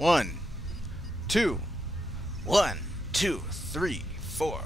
One, two, one, two, three, four.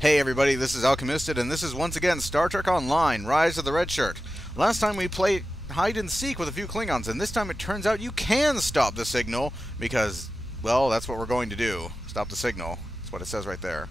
Hey everybody, this is AlchemistiD, and this is once again Star Trek Online, Rise of the Red Shirt. Last time we played hide and seek with a few Klingons, and this time it turns out you can stop the signal, because, well, that's what we're going to do. Stop the signal. That's what it says right there.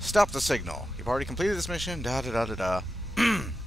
Stop the signal. You've already completed this mission, da da da da da.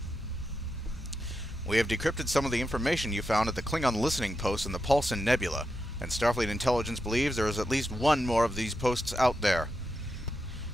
we have decrypted some of the information you found at the Klingon listening post in the Paulson Nebula, and Starfleet Intelligence believes there is at least one more of these posts out there.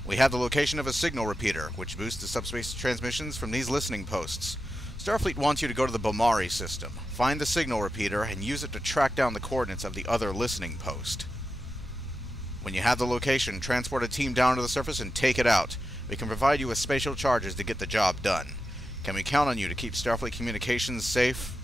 We have the location of a signal repeater, which boosts the subspace transmissions from these listening posts. Starfleet wants you to go to the Bomari system, find the signal repeater, and use it to track down the coordinates of the other listening post. When you have the location, transport a team down to the surface and take it out. We can provide you with spatial charges to get the job done. Can we count on you to keep Starfleet communications safe?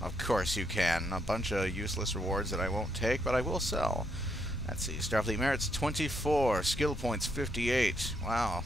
Of course you can. A bunch of useless rewards that I won't take, but I will sell. Let's see. Starfleet merits 24. Skill points 58. Wow.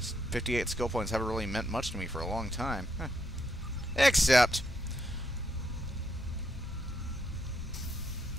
58 skill points haven't really meant much to me for a long time. Huh. Except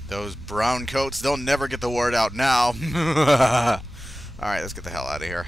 those brown coats, they'll never get the word out now. Alright, let's get the hell out of here.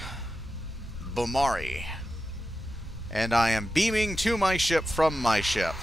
Bomari. And I am beaming to my ship from my ship.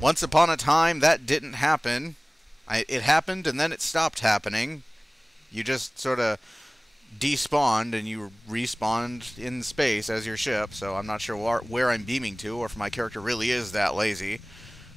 Once upon a time, that didn't happen. I, it happened and then it stopped happening. You just sort of despawned and you respawned in space as your ship, so I'm not sure wh where I'm beaming to or if my character really is that lazy.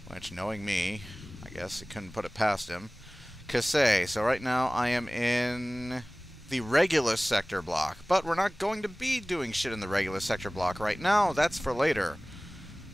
Which, knowing me, I guess it couldn't put it past him. Kasei. So right now I am in the Regulus sector block, but we're not going to be doing shit in the Regulus sector block right now. That's for later.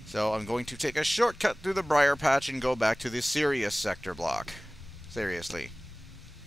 So I'm going to take a shortcut through the Briar Patch and go back to the Sirius sector block. Seriously.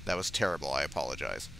That was terrible. I apologize.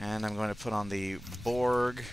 And I'm going to put on the Borg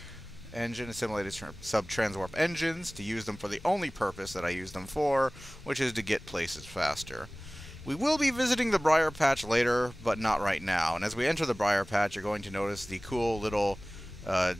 engine, assimilated sub-transwarp engines, to use them for the only purpose that I use them for, which is to get places faster. We will be visiting the Briar Patch later, but not right now. And as we enter the Briar Patch, you're going to notice the cool little uh,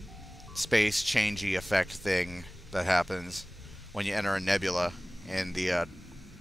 space changey effect thing that happens when you enter a nebula in the uh,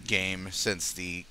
game since the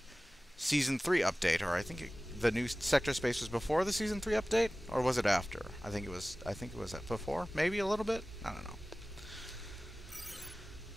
Season 3 update, or I think it, the new sector space was before the Season 3 update, or was it after? I think it was, I think it was before, maybe a little bit? I don't know.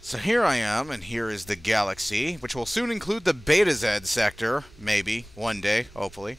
So here I am, and here is the galaxy, which will soon include the Betazed sector, maybe, one day, hopefully.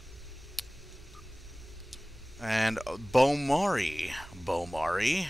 And Bomari. Bomari.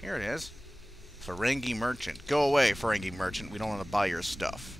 Here it is. Ferengi Merchant. Go away, Ferengi Merchant. We don't want to buy your stuff.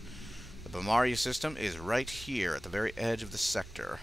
The Bomari system is right here at the very edge of the sector.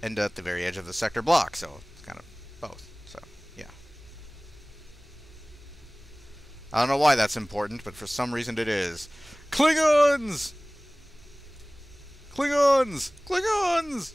And at the very edge of the sector block, so it's kind of both. So, yeah. I don't know why that's important, but for some reason it is. Klingons! Klingons! Klingons!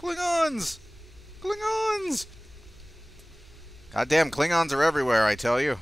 Klingons! Klingons! Goddamn, Klingons are everywhere, I tell you.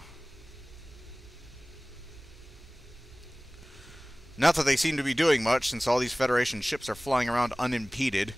Not that they seem to be doing much, since all these Federation ships are flying around unimpeded.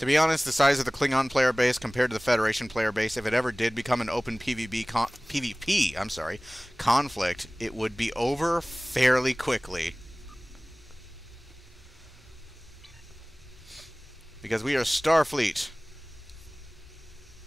To be honest, the size of the Klingon player base compared to the Federation player base, if it ever did become an open PvP PvP, I'm sorry, conflict, it would be over fairly quickly. Because we are Starfleet.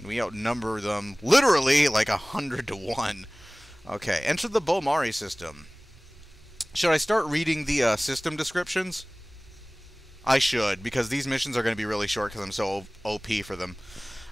We outnumber them literally like a hundred to one. Okay, enter the Bomari system. Should I start reading the uh, system descriptions? I should, because these missions are going to be really short because I'm so OP for them.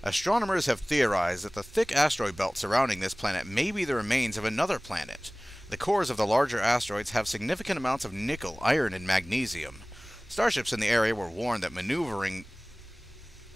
Astronomers have theorized that the thick asteroid belt surrounding this planet may be the remains of another planet. The cores of the larger asteroids have significant amounts of nickel, iron, and magnesium. Starships in the area were warned that maneuvering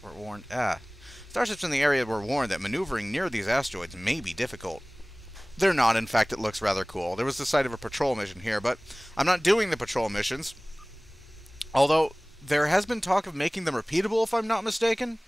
were warned ah Starships in the area were warned that maneuvering near these asteroids may be difficult. They're not, in fact, it looks rather cool. There was the site of a patrol mission here, but I'm not doing the patrol missions. Although, there has been talk of making them repeatable, if I'm not mistaken.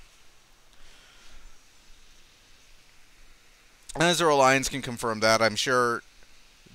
Ezra Lyons can confirm that. I'm sure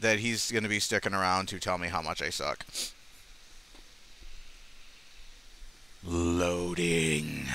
that he's going to be sticking around to tell me how much I suck. Loading.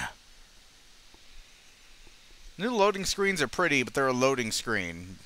New loading screens are pretty, but they're a loading screen.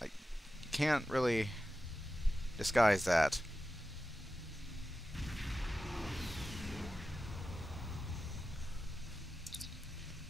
I can't really disguise that.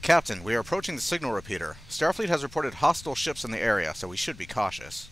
Captain, we are approaching the signal repeater. Starfleet has reported hostile ships in the area, so we should be cautious.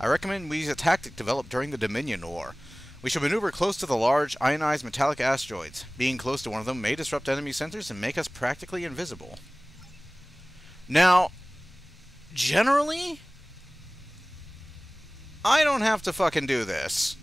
I recommend we use a tactic developed during the Dominion War. We should maneuver close to the large, ionized metallic asteroids. Being close to one of them may disrupt enemy sensors and make us practically invisible. Now, generally, I don't have to fucking do this.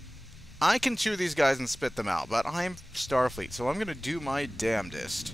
I can chew these guys and spit them out, but I'm Starfleet, so I'm to do my damnedest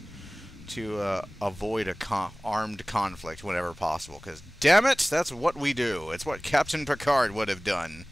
to uh, avoid a con armed conflict whenever possible. Because, damn it, that's what we do. It's what Captain Picard would have done.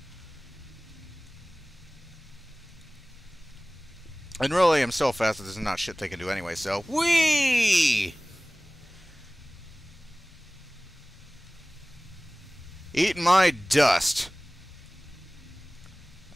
And really, I'm so fast that there's not shit they can do anyway, so... Whee! Eat my dust.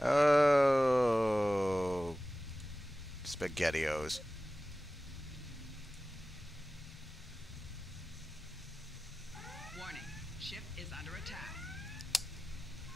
Oh... SpaghettiOs.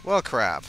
Well, crap.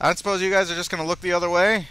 I don't suppose you guys are just going to look the other way?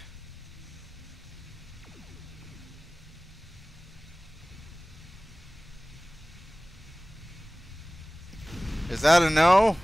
Is that a no?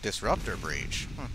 Disruptor breach. Huh.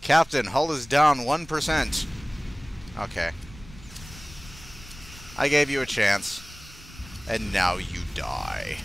Captain, hull is down 1%. Okay. I gave you a chance. And now you die.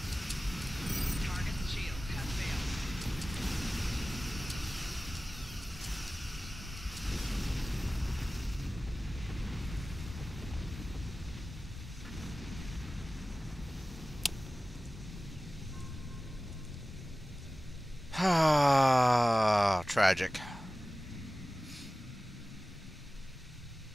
Ah, tragic.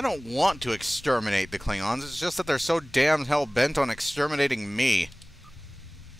I don't want to exterminate the Klingons, it's just that they're so damn hell bent on exterminating me.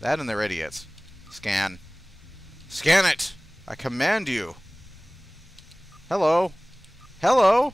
That and they're idiots. Scan. Scan it! I command you! Hello? Hello?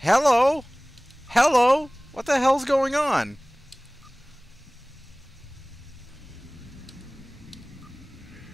Hello? Hello? What the hell's going on?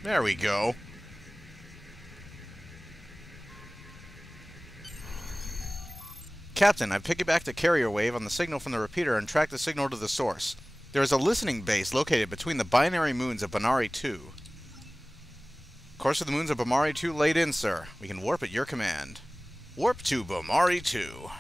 There we go. Captain, I've piggybacked a carrier wave on the signal from the repeater and tracked the signal to the source. There is a listening base located between the binary moons of Bomari 2. Course of the moons of Bomari 2 laid in, sir. We can warp at your command. Warp to Bomari 2.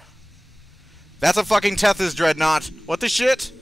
That's a fucking Tethys Dreadnought! What the shit?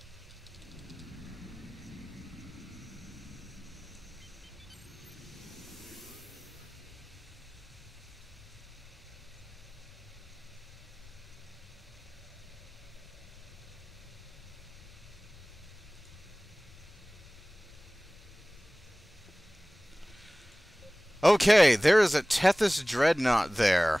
Okay, there is a Tethys Dreadnought there.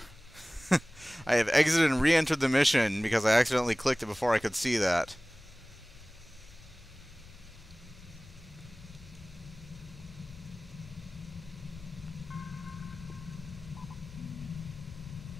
I have exited and re-entered the mission because I accidentally clicked it before I could see that.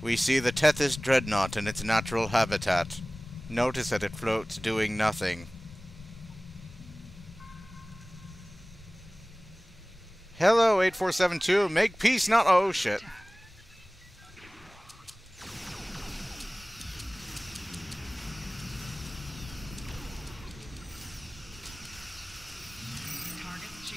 We see the Tethys Dreadnought in its natural habitat. Notice that it floats doing nothing. Hello, 8472. Make peace, not... Oh, shit.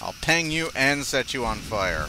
I'll ping you and set you on fire.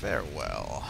Farewell.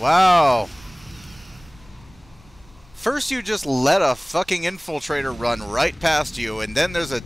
Wow. First you just let a fucking infiltrator run right past you, and then there's a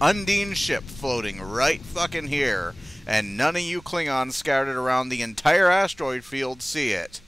Undine ship floating right fucking here, and none of you Klingons scattered around the entire asteroid field see it.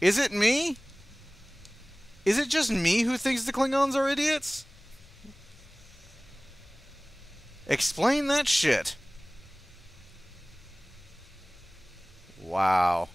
Is it me? Is it just me who thinks the Klingons are idiots? Explain that shit. Wow.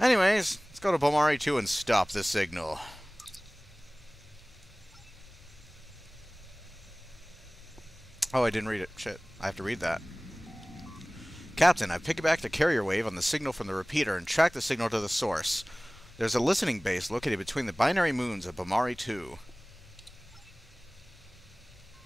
Anyways, let's go to Bomari 2 and stop the signal. Oh, I didn't read it. Shit. I have to read that. Captain, I've piggybacked a carrier wave on the signal from the repeater and tracked the signal to the source. There's a listening base located between the binary moons of Bomari 2.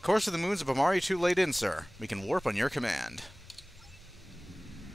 Course of the moons of Bomari 2 laid in, sir. We can warp on your command.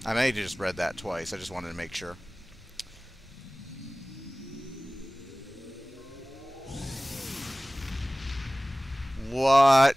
I may have just read that twice. I just wanted to make sure. What?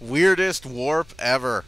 Weirdest warp ever.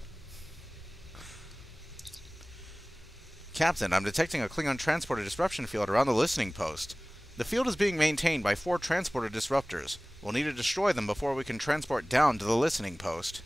Captain, I'm detecting a Klingon transporter disruption field around the listening post. The field is being maintained by four transporter disruptors. We'll need to destroy them before we can transport down to the listening post.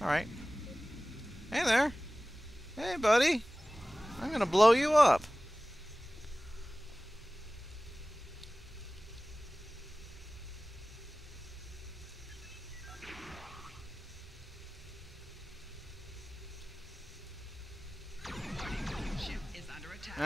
Alright. Hey there. Hey, buddy. I'm gonna blow you up.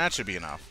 That should be enough.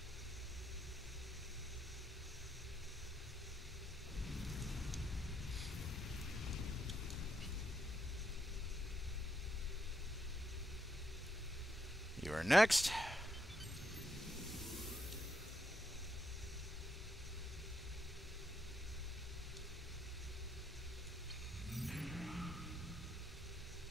You are next.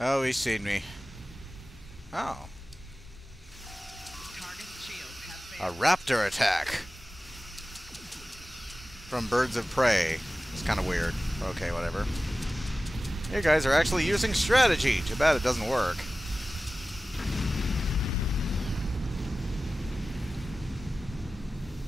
Oh, he's seen me. Oh. A raptor attack. From Birds of Prey. It's kind of weird. Okay, whatever. You guys are actually using strategy. Too bad it doesn't work.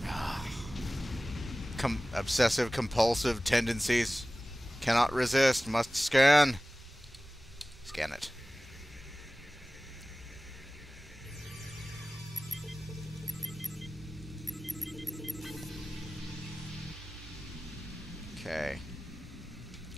Com obsessive compulsive tendencies. Cannot resist. Must scan. Scan it. Okay.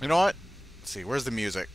You know what? Let's see. Where's the music?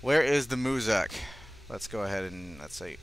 Where is the music? Let's go ahead and let's see.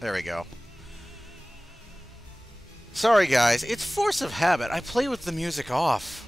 There we go. Sorry guys, it's force of habit. I play with the music off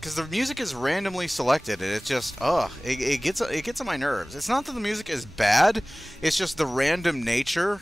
because the music is randomly selected and it's just ugh it, it gets it gets on my nerves. It's not that the music is bad it's just the random nature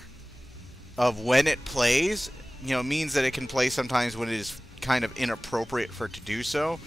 of when it plays you know means that it can play sometimes when it is kind of inappropriate for it to do so.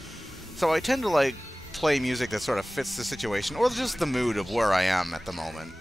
So i tend to like play music that sort of fits the situation or just the mood of where i am at the moment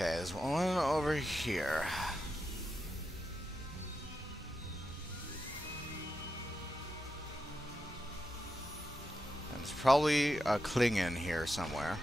Okay, there's one over here. It's probably a Klingon here somewhere.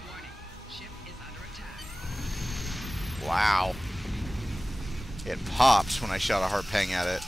Wow. It pops when I shot a Harpang at it.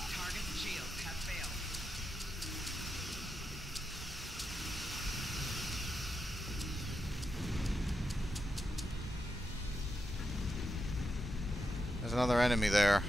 There's another enemy there.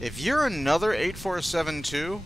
If you're another 8472...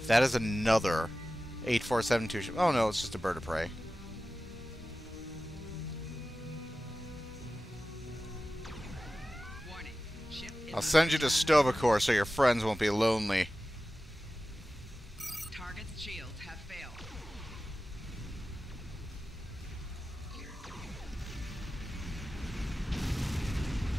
If That is another 8472... Oh no, it's just a bird of prey. I'll send you to Sto-vo-kor so your friends won't be lonely.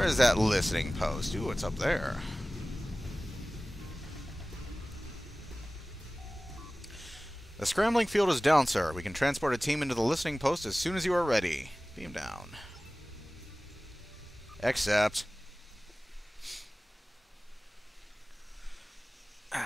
Where is that listening post? Ooh, what's up there? The scrambling field is down, sir. We can transport a team into the listening post as soon as you are ready. Beam down. Except...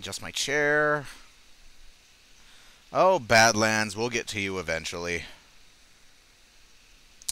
Just my chair. Oh, Badlands, we'll get to you eventually.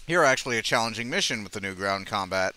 You're actually a challenging mission with the new ground combat.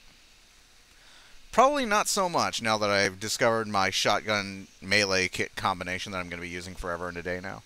Probably not so much now that I've discovered my shotgun melee kit combination that I'm going to be using forever and a day now.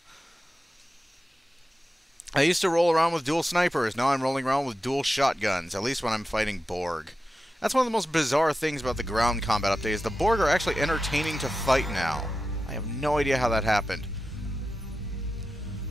I used to roll around with dual snipers. Now I'm rolling around with dual shotguns, at least when I'm fighting Borg. That's one of the most bizarre things about the ground combat update is the Borg are actually entertaining to fight now. I have no idea how that happened.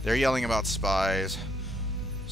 They're yelling about spies.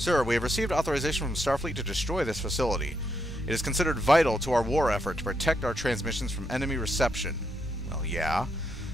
Sir, we have received authorization from Starfleet to destroy this facility. It is considered vital to our war effort to protect our transmissions from enemy reception. Well, yeah.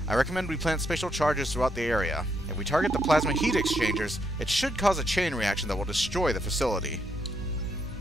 I recommend we plant spatial charges throughout the area. If we target the plasma heat exchangers, it should cause a chain reaction that will destroy the facility.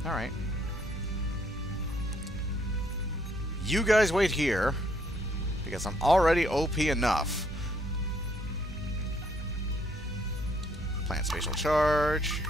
Alright. You guys wait here, because I'm already OP enough. Plant spatial charge.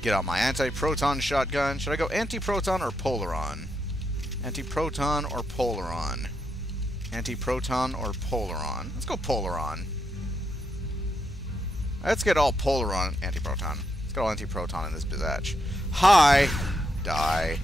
Get out my anti-proton shotgun. Should I go anti-proton or polaron? Anti-proton or polaron? Anti-proton or polaron? Let's go polaron. Let's get all polaron anti-proton. Let's get all anti-proton in this bizatch. Hi! Die.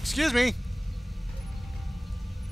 Excuse me!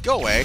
Go away.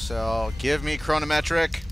Cell. Give me chronometric.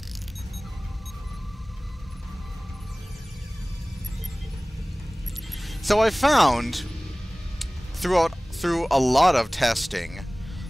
So I found throughout through a lot of testing,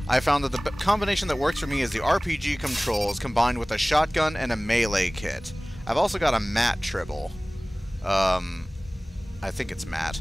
I found that the combination that works for me is the RPG controls combined with a shotgun and a melee kit. I've also got a mat tribble. Um, I think it's mat.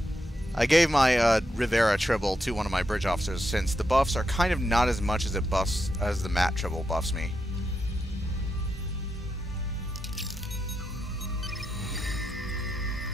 I gave my uh, Rivera Tribble to one of my bridge officers since the buffs are kind of not as much as it buffs as the Mat Tribble buffs me.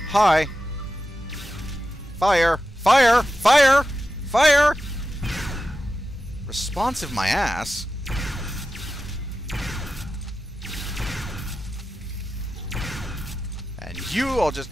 Hi. Fire. Fire! Fire! Fire! Responsive my ass. And you, I'll just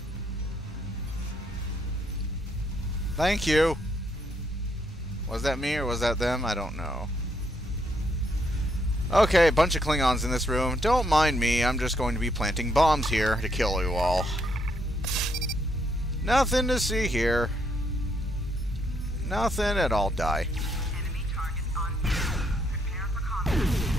Thank you. Was that me or was that them? I don't know. Okay, a bunch of Klingons in this room. Don't mind me, I'm just going to be planting bombs here to kill you all. Nothing to see here. Nothing at all. Die.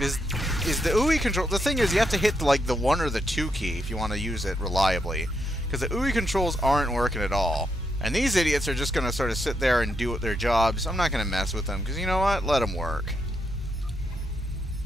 Is is the OOE control... The thing is, you have to hit like the 1 or the 2 key if you want to use it reliably. Because the OOE controls aren't working at all. And these idiots are just going to sort of sit there and do their jobs. I'm not going to mess with them, because you know what? Let them work.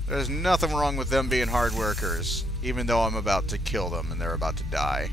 There's nothing wrong with them being hard workers, even though I'm about to kill them and they're about to die.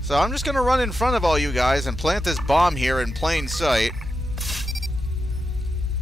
So I'm just going to run in front of all you guys and plant this bomb here in plain sight.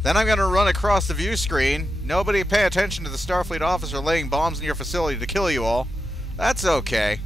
Then I'm going to run across the view screen. Nobody pay attention to the Starfleet officer laying bombs in your facility to kill you all. That's okay.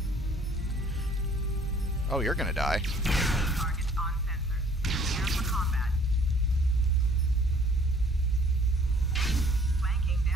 Oh, you're gonna die.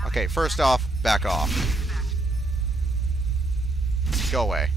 Okay, first off, back off. Go away.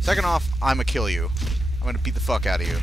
Second off, I'ma kill you. I'm gonna beat the fuck out of you.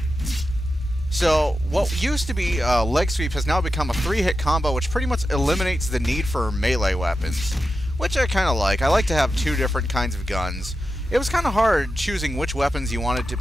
So, what used to be uh, leg sweep has now become a three-hit combo, which pretty much eliminates the need for melee weapons. Which I kind of like. I like to have two different kinds of guns it was kind of hard choosing which weapons you wanted to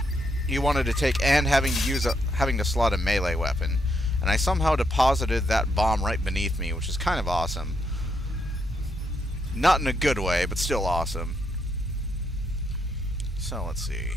you wanted to take and having to use a having to slot a melee weapon. And I somehow deposited that bomb right beneath me, which is kind of awesome. Not in a good way, but still awesome. So let's see.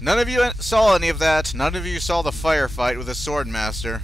None of you saw any of that. None of you saw the firefight with a swordmaster.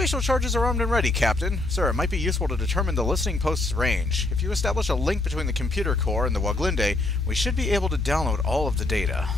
Spatial charges are armed and ready, Captain. Sir, it might be useful to determine the listening post's range. If you establish a link between the computer core and the Woglinde, we should be able to download all of the data.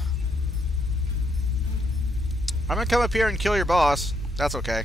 I'm gonna come up here and kill your boss. That's okay.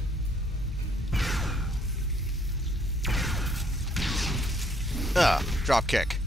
Ah, drop kick.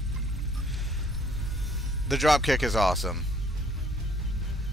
The drop kick is awesome.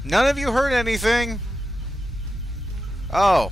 None of you heard anything? Oh.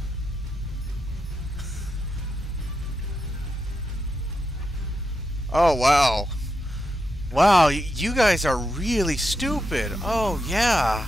Oh, wow. Wow, you guys are really stupid. Oh, yeah.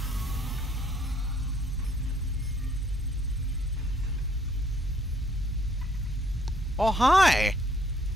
Oh, hi.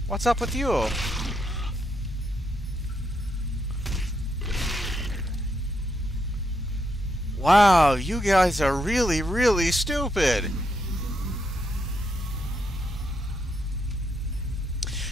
What's up with you? Wow, you guys are really, really stupid.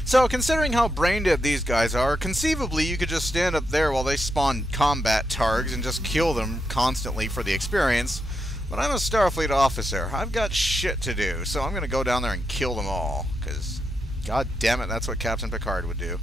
So, considering how brain dead these guys are, conceivably you could just stand up there while they spawn combat targs and just kill them constantly for the experience. But I'm a Starfleet officer. I've got shit to do, so I'm going to go down there and kill them all. Because, god damn it, that's what Captain Picard would do.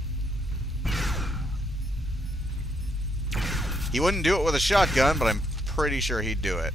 He wouldn't do it with a shotgun, but I'm pretty sure he'd do it.